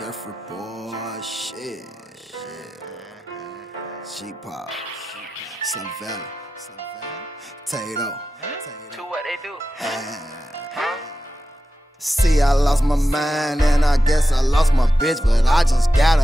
Jeffrey boy, shit. G Pop, Valley, Tato. To what they do. See, I lost my mind and I guess I lost my bitch, but I just got a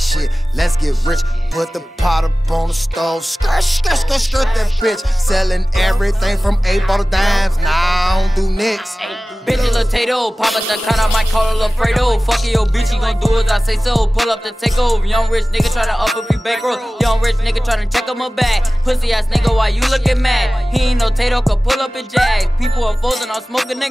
that shit, let's get rich. Put the pot up on the stove, skirt, skirt, skirt, skirt that bitch. Selling everything from eight ball to dimes, Nah, I don't do nicks. Bitch, a little Tato, pop at the cut, I might call it Fredo. Fuck it, yo, bitch, you gon' do as I say so. Pull up the takeover. Young rich nigga try to up a few back rows. Young rich nigga try to check him a bag. Pussy ass nigga, why you looking mad? He ain't no Tato, could pull up a jag. People are folding, I'm smoking the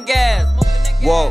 gas. Whoa,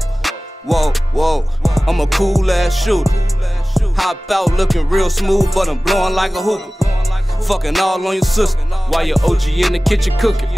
whoa, whoa. I'm a cool ass shooter. Hop out looking real smooth, but I'm blowing like a hookah. Fucking all on your sister while your OG in the kitchen cooking.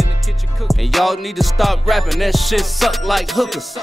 And y'all need to stop rapping, that shit suck like hookers.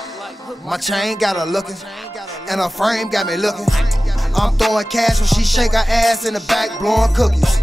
My chain got her looking, and her frame got me looking. I'm throwing cash when she shake her ass in the back, blowing cookies.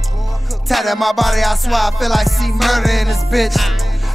Tat at my body, I swear I feel like see murder in this bitch.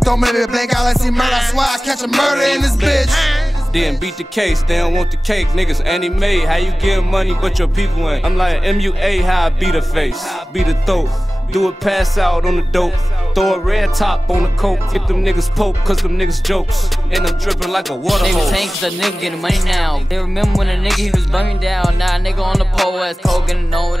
Don't make me blink I see murder, I swear I catch a murder in this bitch. Then beat the case, they don't want the cake, niggas anime. How you get money but your people ain't? I'm like MUA, how I beat a face, beat a throat. Do a pass out on the dope. Throw a red top on the coke. Get them niggas poke, cause them niggas jokes. And I'm dripping like a water They was hose. saying cause the nigga getting money now. They remember when a nigga he was burning down. Now a nigga on the pole ass cold getting known with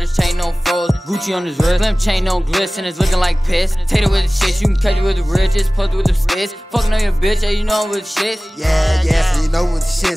his chain on froze. Gucci on his wrist, slim chain on glisten, it's looking like piss. Tater with the shit, you can catch it with the riches, pussy with the spits. Fucking on your bitch, yeah, you know I'm with shit. Yeah, yeah, so you know what the shits.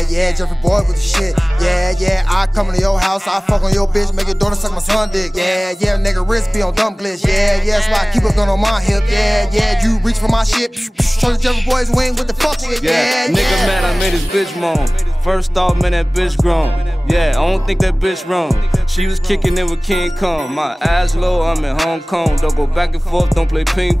Yeah, Jeffrey Boy with the shit. Yeah, yeah, I come to your house, I fuck on your bitch, make your daughter suck my son dick. Yeah, yeah, nigga wrist be on dumb glitch. Yeah, yeah, that's why I keep a gun on my hip. Yeah, yeah, you reach for my shit. Show the Jeffrey Boy's wing with the fuck shit. Yeah, Yeah, nigga mad I made his bitch moan. First off, man, that bitch grown. Yeah, I don't think that bitch wrong. She was kicking it with King Kong. My ass low, I'm in Hong Kong. Don't go back and forth, don't play ping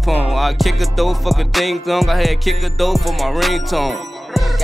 pong. I kick a dough, fuck a ding dong. I had kick a dough for my ringtone.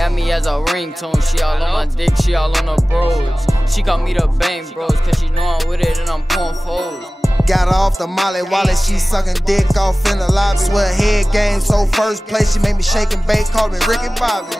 Got me as a ringtone, she all on my dick, she all on her bros. She call me the bang bros, cause she know I'm with it and I'm pouring foes. Got her off the molly wallet, she sucking dick off in the lobby. Swear head game, so first place, she made me shake and bake, called me Ricky Bobby.